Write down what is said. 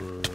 Uh,